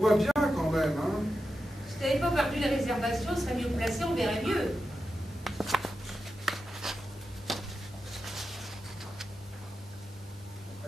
On voit bien quand même, hein. Si t'avais pas perdu les réservations, on serait mieux placé, on verrait mieux.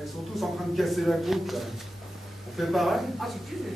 Ils sont tous en train de casser la croûte, là. On fait pareil Ah, si tu veux.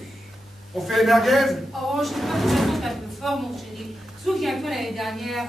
On fait les merguez Oh, je sais pas, de t'es un peu fort, mon chéri. Souviens-toi l'année dernière,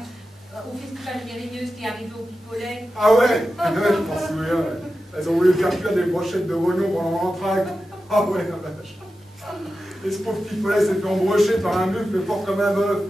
euh, au festival Mérineuse, t'es arrivé au picolet. Ah ouais Ouais, je m'en souviens. Elles ont voulu faire cuire des brochettes de oignons pendant l'entraque. Ah ouais, la vache. Et ce pauvre picolet s'est fait embrocher par un buffle fort comme un bœuf.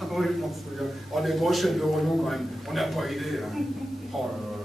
Ah oui, je m'en souviens. Oh, brochettes de oignons quand même. On n'a pas idée, là. Oh là là.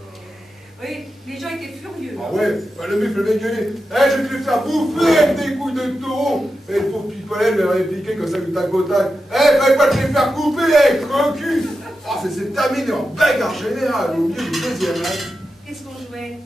Oui, les gens étaient furieux. Ah ouais, bah, le buffle avait gueulé. Eh, je vais te le faire bouffer avec des couilles de taureau. Et le pauvre picolet lui avait piqué comme ça du tac au tac. Eh, fallait pas te les faire couper, eh, crocus. Oh, c'est c'est terminé en bagarre générale au milieu du deuxième acte. Qu'est-ce qu'on jouait?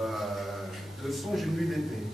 Euh, le son, j'ai nuit d'été.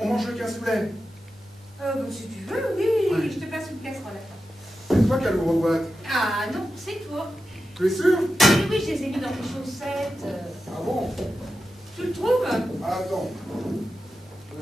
On mange le cassoulet. euh, bah, si tu veux, oui, je te passe une casserole. C'est toi qui as l'ouvre-boîte. Ah non, c'est toi. Tu es sûr? Oui, oui, je les ai mis dans tes chaussettes. Ah bon? Tu le trouves? Ah, Attends.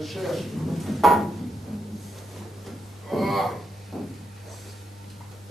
Je cherche. Ah.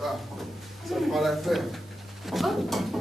Ah, ça fera l'affaire.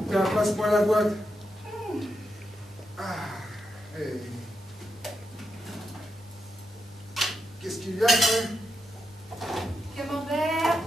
Tiens, passe-moi la boîte. Ah. Qu'est-ce qu'il y a après Camembert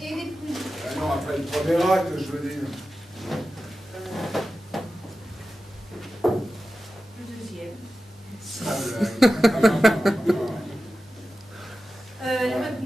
et des prunes. Ah non, après le premier acte, je veux dire. Le deuxième.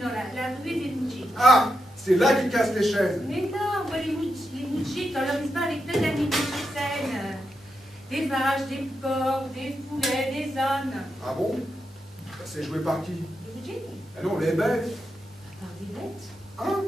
Non, la, des Moudjis. Ah, c'est là qu'il casse les chaises. Mais non, les Moudjis, les Moudjis, on leur pas avec plein d'animaux sur scène. Des vaches, des porcs, des poulets, des ânes. Ah bon? C'est joué par qui Les Moudjis Ah non, les bêtes. À part des bêtes. Hein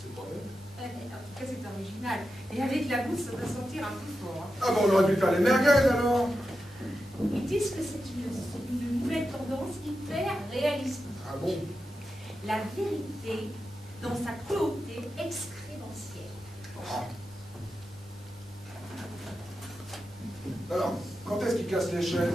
C'est pas bête. Euh, en tout cas, c'est original. Et avec la goutte, ça doit sentir un peu fort. hein. Ah bon, on aurait pu faire les merguez alors. Ils disent que c'est une, nouvelle tendance hyper réaliste. Ah bon La vérité dans sa cruauté excrémentielle. Ah. Alors, quand est-ce qu'il casse les chaises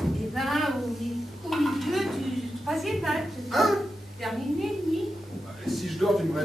Eh ben, au, mi- au milieu du troisième acte. Hein Terminé, oui. Bah, Et si je dors, tu me Ça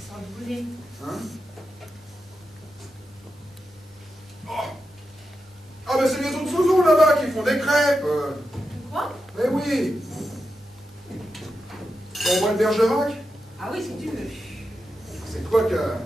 sent le boulet. Hein Oh Ah ben c'est les autres sous là-bas qui font des crêpes. Tu crois? Mais oui On voit le Bergerac Ah oui, si tu veux. C'est toi qui a,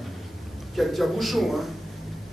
qui a le tire-bouchon, hein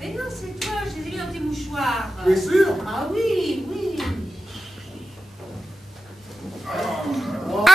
Mais non, c'est toi, je les ai mis dans tes mouchoirs. Tu es sûr? Ah oui, oui.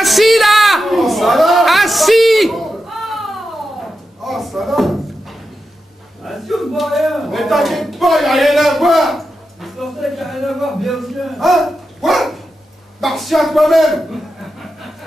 Assis là Oh, Assis Oh, Oh oh, ça va vois rien. Mais t'inquiète pas, y a rien à voir Je pensais qu'il n'y a rien à voir, bien sûr. Hein? Quoi? Martien toi-même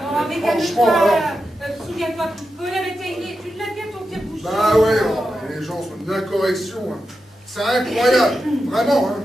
Oh, mais Franchement, calme-toi. alors. Euh, Souviens-toi, tu peux l'arrêter. il est- Tu l'as bien ton tire-bouchon. Bah ouais, oh, les gens sont d'une incorrection. hein. C'est incroyable, vraiment. Hein.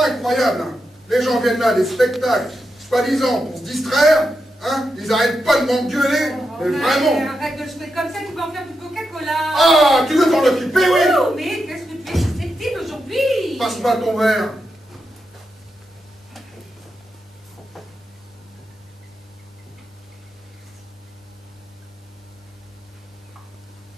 Incroyable. hein. Les gens viennent là, des spectacles, soi-disant pour se distraire. Hein. Ils arrêtent pas de m'engueuler. Oh, Mais mais vraiment. Arrête de jouer comme ça, tu peux en faire du Coca-Cola. Ah, tu veux t'en occuper, oui Oh, mais qu'est-ce que tu fais susceptible aujourd'hui? Passe-moi ton verre.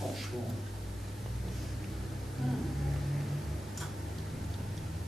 Franchement.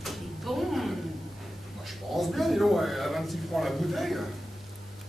C'est bon. Moi, je pense bien, dis donc, à 26 francs la bouteille.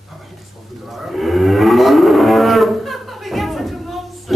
Ah, rien. Oh, regarde, ça.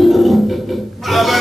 Ah, bah,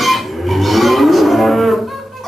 oh,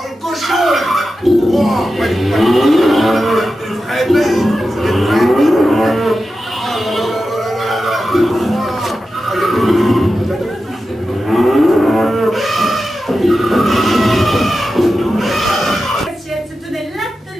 le cochon Oh il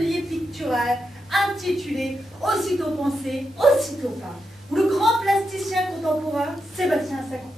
il intitulé Aussitôt pensé, aussitôt peint, le grand plasticien contemporain Sébastien Sacrous,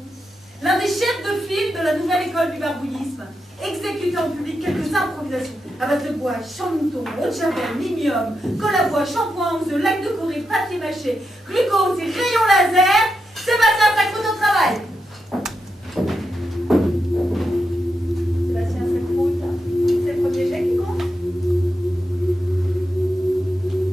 l'un des chefs de file de la nouvelle école du barbouillisme, exécutait en public quelques improvisations à base de bois, champ de mouton, eau de javel, limium, colle à bois, shampoing, de lac de Corée, papier mâché, glucose et rayons laser. Sébastien Sacrous au travail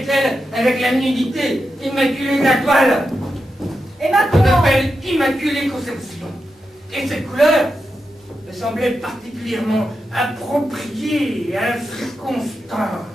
affrontement perpétuel avec la nudité immaculée de la toile. Et On maintenant appelle immaculée conception. Et cette couleur me semblait particulièrement appropriée à la circonstance.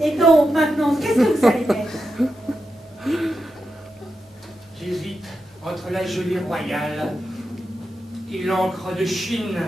Et donc, maintenant, qu'est-ce que vous allez faire? J'hésite entre la gelée royale et l'encre de Chine.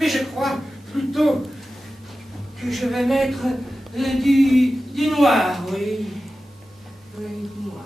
Mais je crois plutôt que je vais mettre euh, du, du noir, oui. Oui, du noir.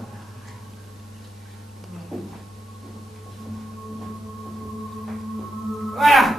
Voilà.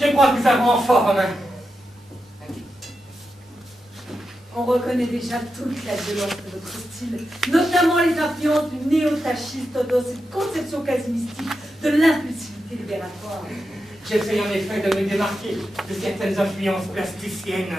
Je crois que ça rend en forme. On reconnaît déjà toute la violence de votre style, notamment les influences du néo-tachiste dans cette conception quasi mystique de l'impulsivité J'essaie en effet de me démarquer de certaines influences plasticiennes.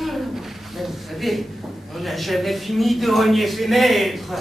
Mais vous savez, on n'a jamais fini de renier ses maîtres.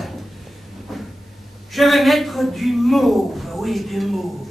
Je vais mettre du mauve, oui, du mauve.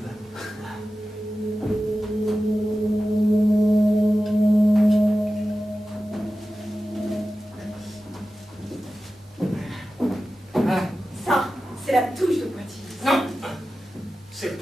Ça, c'est la touche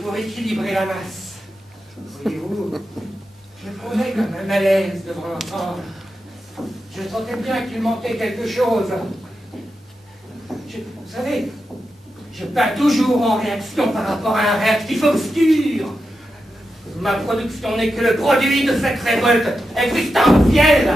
pour équilibrer la masse. Voyez-vous, je prenais comme un malaise devant l'ensemble. Je sentais bien qu'il manquait quelque chose. Vous savez, je peins toujours en réaction par rapport à un réactif obscur. Ma production n'est que le produit de cette révolte existentielle.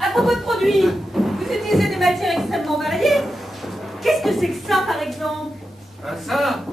À propos de produits, vous utilisez des matières extrêmement variées. Qu'est-ce que c'est que ça, par exemple? Ah,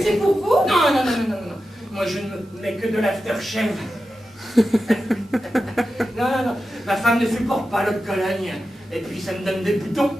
C'est pour vous? Non, non, non, non, non, non. Moi, je ne mets que de l'aftershave. non, non, non. Ma femme ne supporte pas l'eau de Cologne. Et puis, ça me donne des boutons.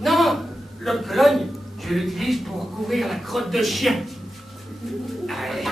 Non, l'eau de Cologne, je l'utilise pour recouvrir la crotte de chien. Allez,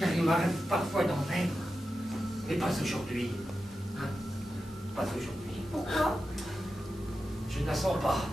car il m'arrive parfois d'en mettre. Mais pas aujourd'hui. Hein? Pas aujourd'hui. Pourquoi? Je ne la sens pas.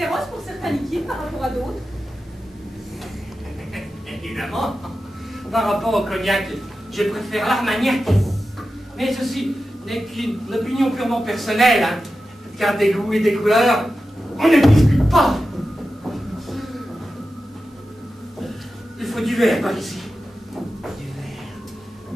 Préférence pour certains liquides par rapport à d'autres Évidemment. Par rapport au cognac, je préfère l'armagnac. Mais ceci n'est qu'une opinion purement personnelle, hein, car des goûts et des couleurs, on ne discute pas. Il faut du verre par ici. Du verre.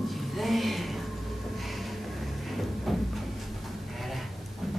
Du verre.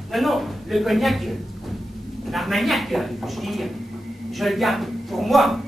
Voilà. Non, non, le cognac, l'armagnac, je veux dire, je le garde pour moi.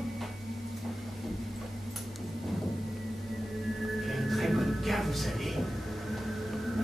J'ai une très bonne cave, vous savez.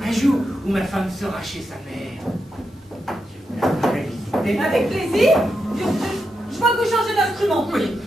Un jour où ma femme sera chez sa mère, je vous la ferai visiter. Avec plaisir je, je- je vois que vous changez d'instrument. Oui.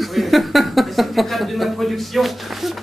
Oui. À cette étape de ma production,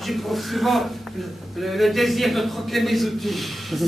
j'éprouve souvent le, le- le désir de troquer mes outils.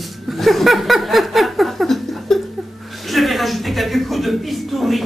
Je vais rajouter quelques coups de bistouri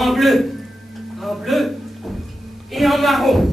en, bleu, en bleu et en marron.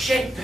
Fourchette,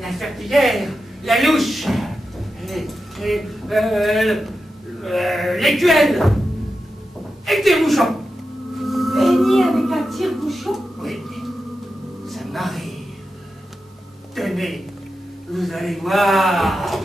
la serpillière, la louche, les, les, euh, euh, l'écuelle et des bouchons. Peigné avec un tire-bouchon Oui, ça m'arrive d'aimer Vous allez voir.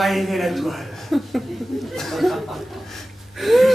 Aérer la toile. Vous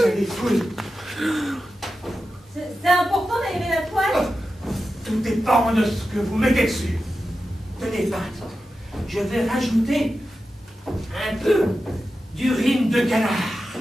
avez fouille. C'est important d'aérer la toile Tout dépend de ce que vous mettez dessus. Tenez, peintre, je vais rajouter un peu d'urine de canard.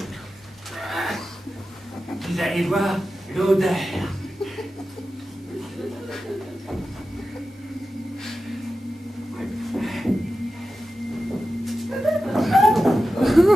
Vous allez voir l'odeur. Et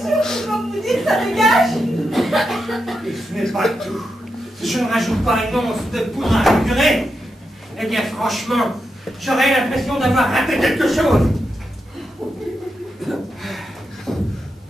surtout quand vous dites ça dégage Et ce n'est pas tout. Je ne rajoute pas une once de poudre à figurer. Eh bien, franchement, j'aurais l'impression d'avoir raté quelque chose.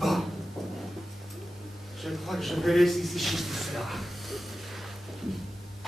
Bon. Je crois que je vais laisser sécher tout cela.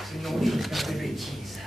Sinon, je vais faire des bêtises.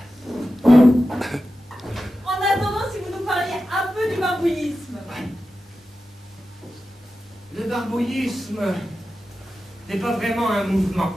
En attendant, si vous nous parliez un peu du barbouillisme. Le barbouillisme n'est pas vraiment un mouvement,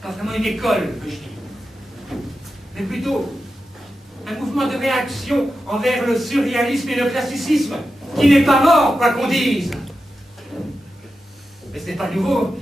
pas vraiment une école, que je dis, mais un mouvement de réaction envers le surréalisme et le classicisme, qui n'est pas mort, quoi qu'on dise. Mais ce n'est pas nouveau.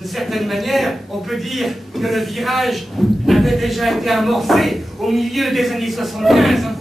De certaine manière, on peut dire que le virage avait déjà été amorcé au milieu des années 75 hein,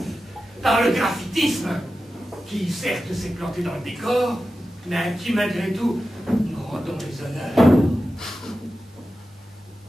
par le graffitisme, qui certes s'est planté dans le décor, mais qui malgré tout nous rendons les honneurs.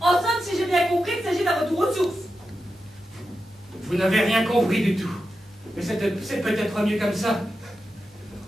En somme, si j'ai bien compris, il s'agit d'un retour aux sources. Vous n'avez rien compris du tout. Mais c'est peut-être mieux comme ça.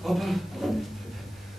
On parle,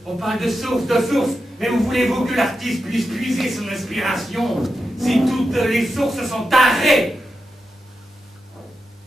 on parle de source, de source, mais où voulez-vous que l'artiste puisse puiser son inspiration si toutes les sources sont tarées?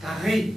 Tarées?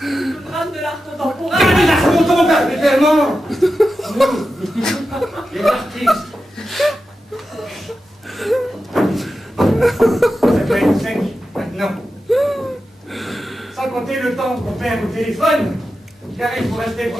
Le drame de l'art contemporain. Pas des affrontons perpétuellement Nous, les artistes. Ça doit être sec maintenant. Sans compter le temps qu'on perd au téléphone, car il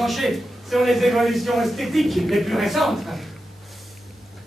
sur les évolutions esthétiques les plus récentes.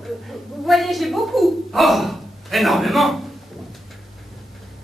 Vous voyagez beaucoup. Oh Énormément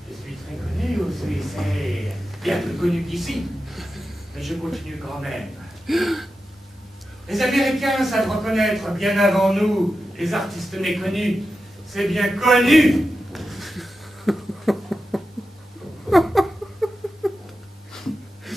Je suis très connu aux Suisses, et bien plus connu qu'ici. Mais je continue quand même. Les Américains savent reconnaître bien avant nous les artistes méconnus. C'est bien connu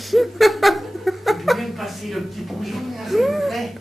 Vous pouvez me passer le petit bougeon, là, s'il vous plaît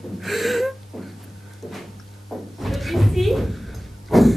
Celui-ci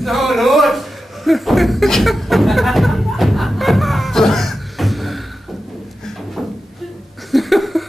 Non, l'autre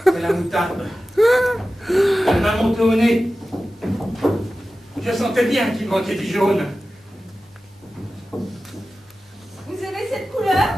C'est la moutarde. Elle m'a monté au nez. Sentais bien qu'il manquait du jaune. Vous aimez cette couleur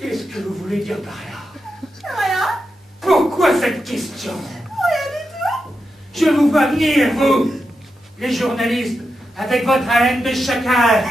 Qu'est-ce que vous voulez dire par là Rien. Pourquoi cette question Rien du tout. Je vous vois venir, vous, les journalistes, avec votre haleine de chacal.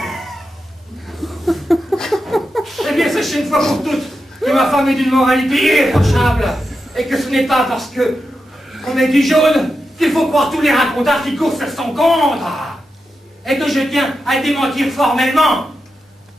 Eh bien, sachez une fois pour toutes que ma femme est d'une moralité irréprochable et que ce n'est pas parce que qu'on est du jaune qu'il faut croire tous les racontards qui courent sur son compte et que je tiens à démentir formellement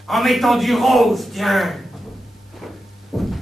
en mettant du rose, tiens.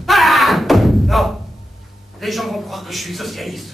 Ah Non Les gens vont croire que je suis socialiste.